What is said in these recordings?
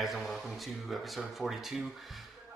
guys, and welcome to episode 42.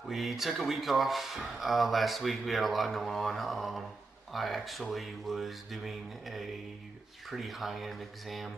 We took a week off uh, last week. We had a lot going on. Um, I actually was doing a pretty high-end exam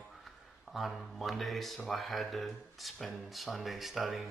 on Monday, so I had to spend Sunday studying,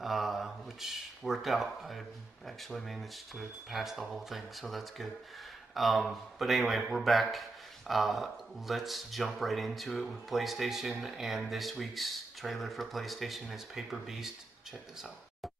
uh, which worked out. I actually managed to pass the whole thing, so that's good. Um, but anyway, we're back. Uh, let's jump right into it with PlayStation, and this week's trailer for PlayStation is Paper Beast. Check this out.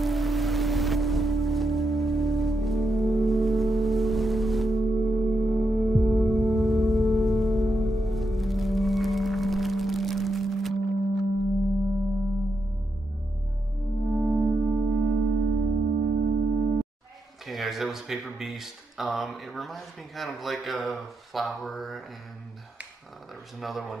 Paper Beast. Um, it reminds me kind of like a flower, and uh, there was another one.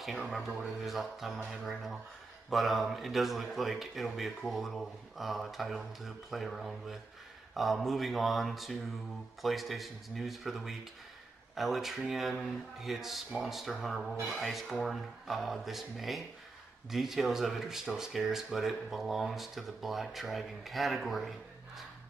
Can't remember what it is off the top of my head right now, but um, it does look like it'll be a cool little uh, title to play around with. Uh, moving on to PlayStation's news for the week. Alatreon hits Monster Hunter World Iceborne uh, this May. Details of it are still scarce, but it belongs to the Black Dragon category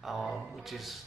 um, which is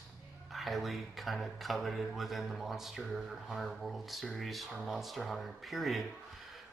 highly kind of coveted within the Monster Hunter World Series or Monster Hunter period.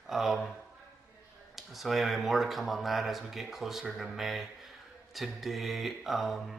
Um, so anyway, more to come on that as we get closer to May. Today, um,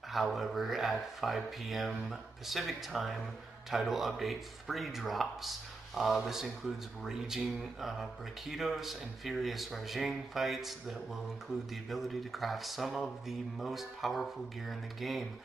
however, at 5 p.m. Pacific time, title update 3 drops. Uh, this includes Raging uh, and Furious Rajang fights that will include the ability to craft some of the most powerful gear in the game.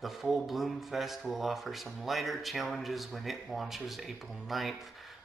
The full Bloom Fest will offer some lighter challenges when it launches April 9th.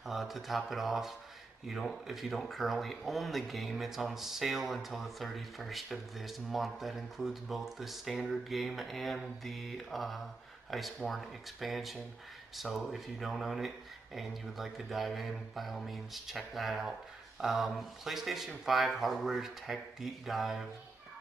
Uh, to top it off, you don't if you don't currently own the game, it's on sale until the 31st of this month. That includes both the standard game and the uh, Iceborne expansion. So if you don't own it and you would like to dive in, by all means, check that out. Um, PlayStation 5 hardware tech deep dive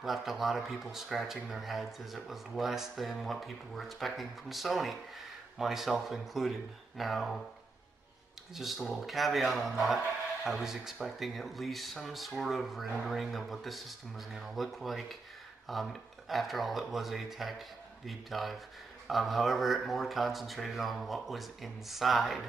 left a lot of people scratching their heads as it was less than what people were expecting from Sony, myself included. Now, just a little caveat on that. I was expecting at least some sort of rendering of what the system was going to look like. Um, after all, it was a tech deep dive. Um, however, it more concentrated on what was inside,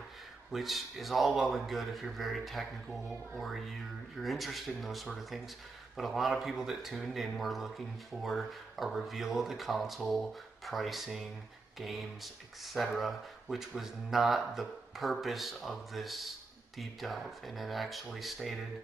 which is all well and good if you're very technical or you're, you're interested in those sort of things. But a lot of people that tuned in were looking for a reveal of the console, pricing, games, etc., which was not the purpose of this deep dive. And it actually stated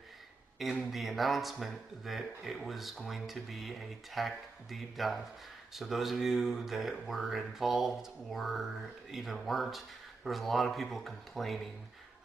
in the announcement that it was going to be a tech deep dive. So those of you that were involved or even weren't, there was a lot of people complaining,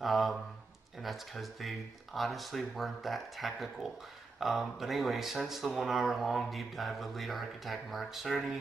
um, and that's because they honestly weren't that technical. Um, but anyway, since the one-hour-long deep dive with lead architect Mark Cerny,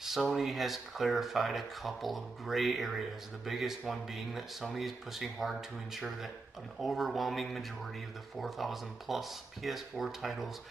Sony has clarified a couple of gray areas. The biggest one being that Sony is pushing hard to ensure that an overwhelming majority of the 4,000 plus PS4 titles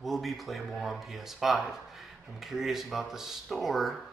will be playable on PS5. I'm curious about the store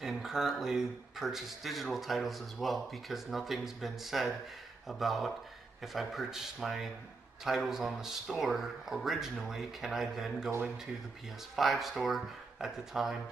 and currently purchase digital titles as well because nothing's been said about if I purchase my titles on the store originally, can I then go into the PS5 store at the time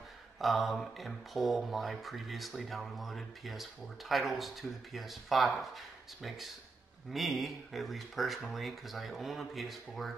um, and pull my previously downloaded PS4 titles to the PS5. This makes me, at least personally, because I own a PS4,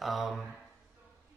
um,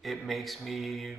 it makes me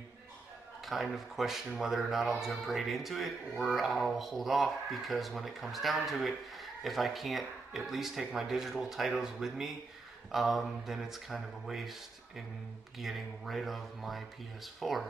kind of question whether or not I'll jump right into it or I'll hold off because when it comes down to it, if I can't at least take my digital titles with me, um, then it's kind of a waste in getting rid of my PS4.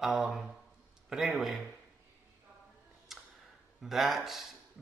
Um, but anyway, that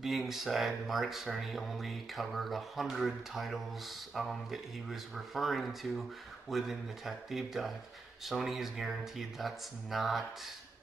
being said, Mark Cerny only covered a 100 titles um, that he was referring to within the Tech Deep Dive. Sony has guaranteed that's not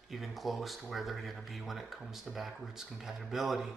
even close to where they're going to be when it comes to backwards compatibility.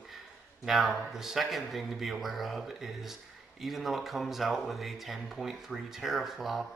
Now, the second thing to be aware of is even though it comes out with a 10.3 teraflop,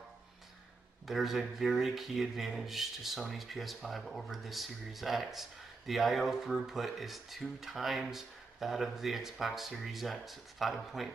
there's a very key advantage to Sony's PS5 over this Series X. The I/O throughput is two times that of the Xbox Series X. It's 5.5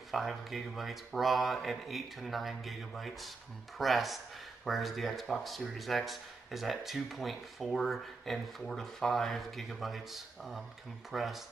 gigabytes raw and 8 to 9 gigabytes compressed, whereas the Xbox Series X is at 2.4 and 4 to 5 gigabytes um, compressed.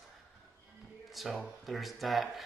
So there's that.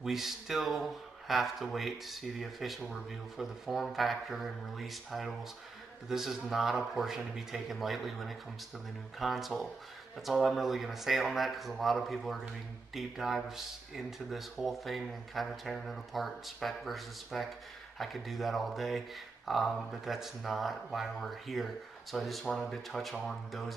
We still have to wait to see the official review for the form factor and release titles, but this is not a portion to be taken lightly when it comes to the new console. That's all I'm really going to say on that because a lot of people are doing deep dives into this whole thing and kind of tearing it apart, spec versus spec. I could do that all day, um, but that's not why we're here. So I just wanted to touch on those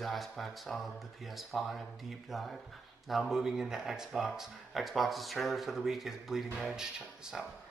aspects of the PS5 deep dive. Now moving into Xbox. Xbox's trailer for the week is Bleeding Edge. Check this out.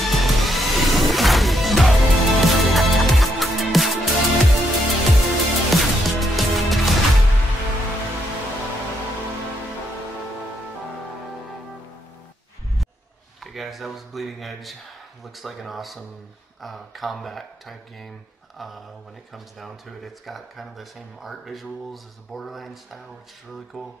Looks like an awesome uh, combat type game. Uh, when it comes down to it, it's got kind of the same art visuals as the Borderlands style, which is really cool.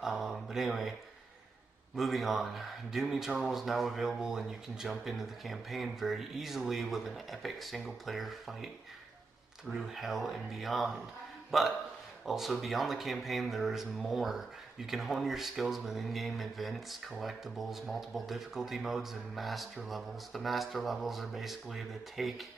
Um, but anyway, moving on. Doom Eternal is now available, and you can jump into the campaign very easily with an epic single player fight through hell and beyond. But also, beyond the campaign, there is more. You can hone your skills with in-game events, collectibles, multiple difficulty modes, and master levels. The master levels are basically the take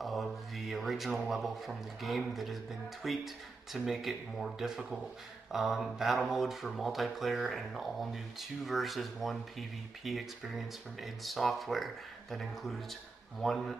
of the original level from the game that has been tweaked to make it more difficult. Um, battle mode for multiplayer and an all new 2 versus 1 PvP experience from id Software that includes one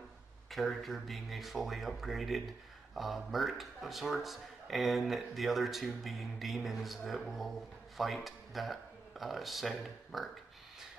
character being a fully upgraded uh, merc of sorts and the other two being demons that will fight that uh, said merc.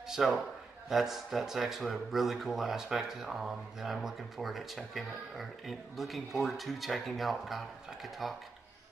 So that's that's actually a really cool aspect um, that I'm looking forward to checking or in, looking forward to checking out. God, if I could talk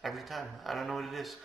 every time, I don't know what it is.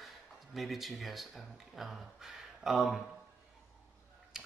Maybe it's you guys. I don't, I don't know. Um,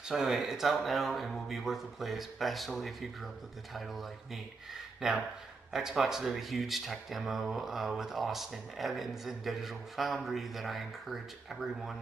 so anyway, it's out now and will be worth a play, especially if you grew up with the title like me. Now, Xbox did a huge tech demo uh, with Austin Evans and Digital Foundry that I encourage everyone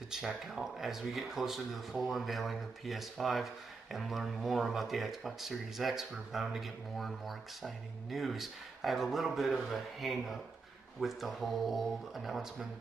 to check out as we get closer to the full unveiling of PS5 and learn more about the Xbox Series X. We're bound to get more and more exciting news. I have a little bit of a hang up with the whole announcement,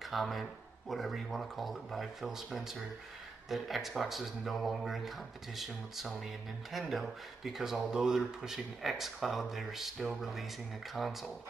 comment, whatever you want to call it, by Phil Spencer that Xbox is no longer in competition with Sony and Nintendo because although they're pushing xCloud, they're still releasing a console.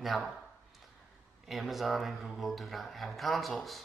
Now, Amazon and Google do not have consoles.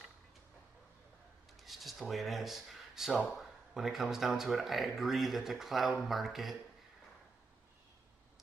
It's just the way it is. So, when it comes down to it, I agree that the cloud market,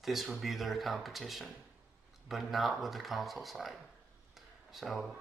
this would be their competition, but not with the console side. So,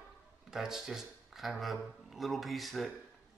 that's just kind of a little piece that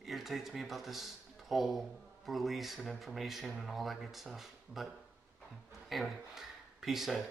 irritates me about this whole release and information and all that good stuff. But anyway, Peace said.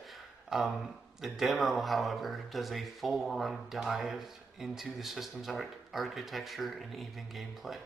Um, the demo, however, does a full-on dive into the system's architecture and even gameplay.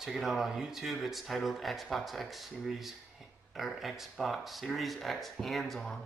Check it out on YouTube. It's titled Xbox X Series or Xbox Series X Hands On,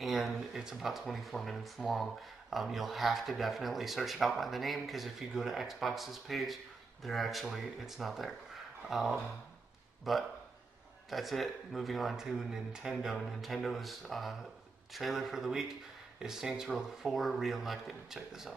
and it's about 24 minutes long. Um, you'll have to definitely search it out by the name because if you go to Xbox's page, they're actually it's not there. Um, but that's it. Moving on to Nintendo. Nintendo's uh, trailer for the week is Saints Row 4 Reelected. Check this out.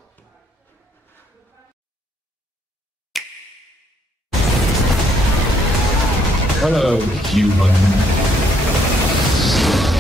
Hello, human.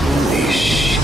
Holy sh!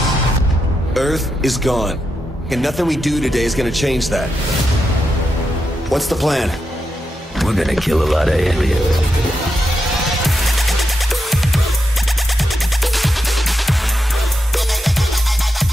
Earth is gone, and nothing we do today is gonna change that. What's the plan? We're gonna kill a lot of aliens.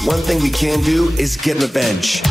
One thing we can do is get revenge.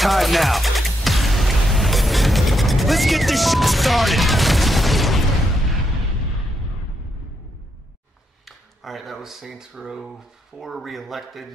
Time now. Let's get this shit started. Alright, that was Saints Row 4 Reelected.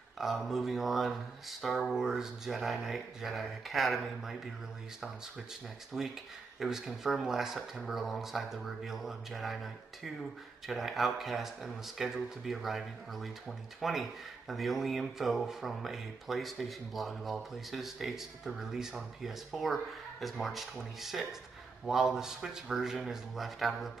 Uh, moving on, Star Wars Jedi Knight Jedi Academy might be released on Switch next week. It was confirmed last September alongside the reveal of Jedi Knight 2, Jedi Outcast, and was scheduled to be arriving early 2020. Now, the only info from a PlayStation blog of all places states that the release on PS4 is March 26th. While the Switch version is left out of the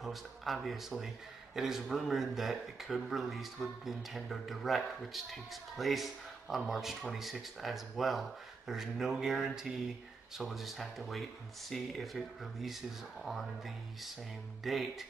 post, obviously, it is rumored that it could release with Nintendo Direct, which takes place on March 26th as well. There's no guarantee, so we'll just have to wait and see if it releases on the same date.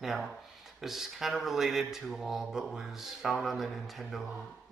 Now, this is kind of related to all, but was found on the Nintendo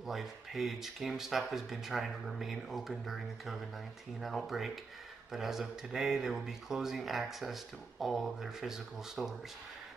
Life page. GameStop has been trying to remain open during the COVID 19 outbreak, but as of today, they will be closing access to all of their physical stores.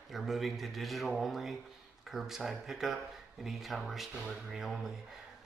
They're moving to digital only, curbside pickup, and e commerce delivery only.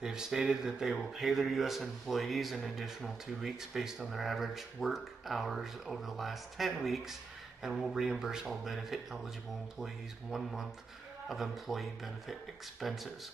They've stated that they will pay their U.S. employees an additional two weeks based on their average work hours over the last 10 weeks and will reimburse all benefit eligible employees one month of employee benefit expenses.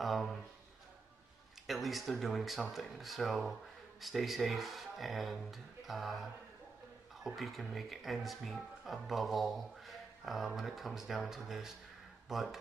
Um, at least they're doing something. So stay safe and uh, hope you can make ends meet above all uh, when it comes down to this. But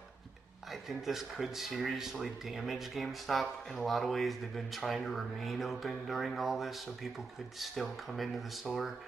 I think this could seriously damage GameStop in a lot of ways. They've been trying to remain open during all this so people could still come into the store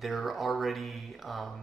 they're already um,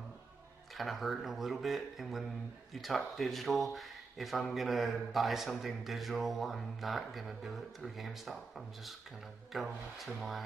kind of hurting a little bit. And when you talk digital, if I'm gonna buy something digital, I'm not gonna do it through GameStop. I'm just gonna go to my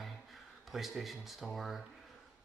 PlayStation store,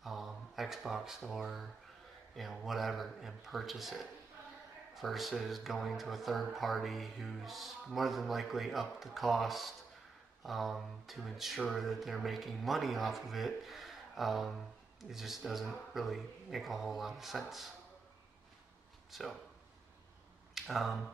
um, Xbox store, you know, whatever, and purchase it. Versus going to a third party who's more than likely up the cost um, to ensure that they're making money off of it. Um, it just doesn't really make a whole lot of sense. So um,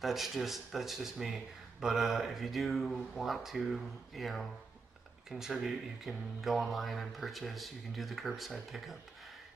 that's just that's just me. But uh, if you do want to, you know, contribute, you can go online and purchase. You can do the curbside pickup.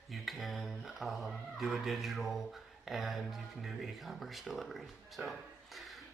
You can um, do a digital, and you can do e-commerce delivery. So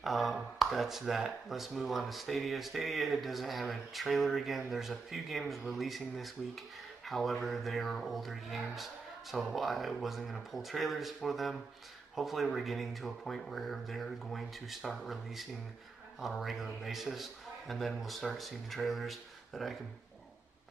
um, that's that. Let's move on to Stadia. Stadia it doesn't have a trailer again. There's a few games releasing this week. However, they are older games, so I wasn't going to pull trailers for them. Hopefully, we're getting to a point where they're going to start releasing on a regular basis, and then we'll start seeing trailers that I can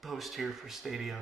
post here for Stadia.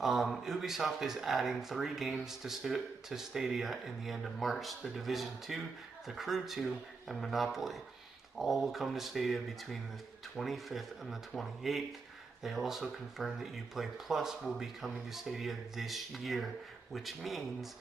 Um, Ubisoft is adding three games to, stu- to Stadia in the end of March The Division 2, The Crew 2, and Monopoly. All will come to Stadia between the 25th and the 28th. They also confirmed that Uplay Plus will be coming to Stadia this year, which means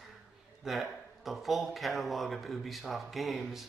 that the full catalog of Ubisoft games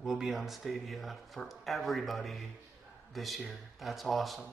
will be on Stadia for everybody this year. That's awesome.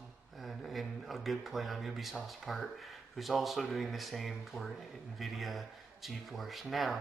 And, and a good play on Ubisoft's part, who's also doing the same for NVIDIA GeForce Now.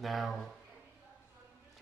Now,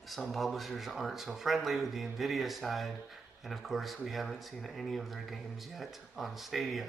some publishers aren't so friendly with the NVIDIA side, and of course, we haven't seen any of their games yet on Stadia,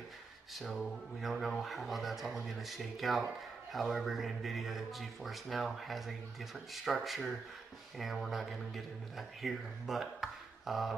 so we don't know how that's all going to shake out. However, NVIDIA GeForce Now has a different structure, and we're not going to get into that here, but um,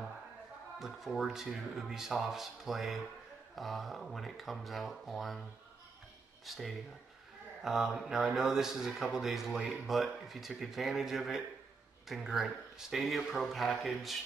look forward to Ubisoft's play uh, when it comes out on Stadia. Um, now, I know this is a couple days late, but if you took advantage of it, then great. Stadia Pro package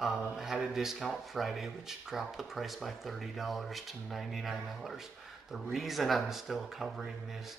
um, had a discount Friday, which dropped the price by $30 to $99. The reason I'm still covering this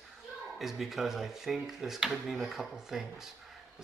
is because I think this could mean a couple things.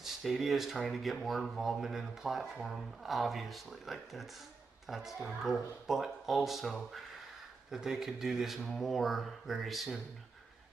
Stadia is trying to get more involvement in the platform, obviously, like that's that's their goal. But also that they could do this more very soon.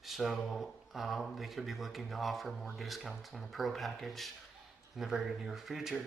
So um, they could be looking to offer more discounts on the Pro package in the very near future.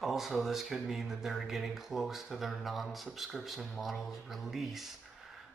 Also, this could mean that they're getting close to their non subscription model's release.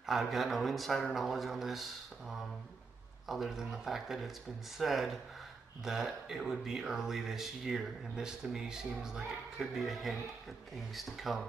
I've got no insider knowledge on this, um, other than the fact that it's been said that it would be early this year. And this to me seems like it could be a hint at things to come.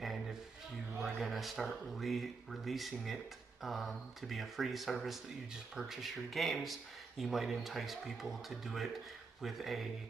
And if you are going to start rele- releasing it um, to be a free service that you just purchase your games, you might entice people to do it with a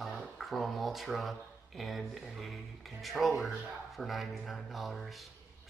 uh, Chrome Ultra and a controller for $99.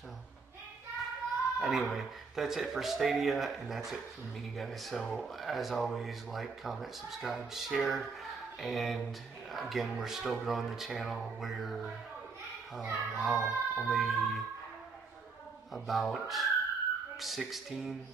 So, anyway, that's it for Stadia, and that's it for me, guys. So, as always, like, comment, subscribe, share, and again, we're still growing the channel. We're, uh, wow, only about 16,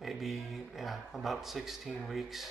maybe, yeah, about 16 weeks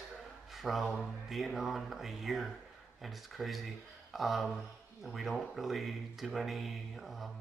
from being on a year, and it's crazy. Um, we don't really do any um,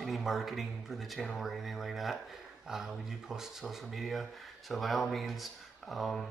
any marketing for the channel or anything like that. Uh, we do post social media, so by all means, um,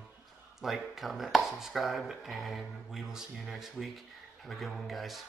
like, comment, subscribe, and we will see you next week. Have a good one, guys.